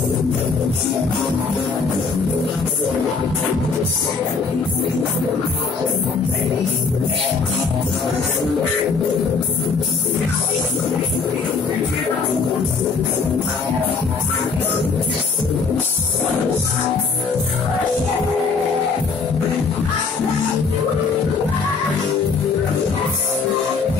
Thank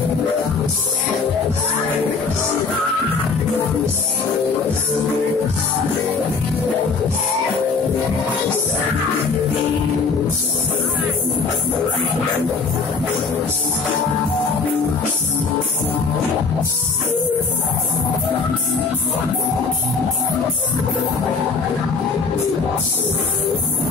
I'm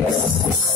Gracias.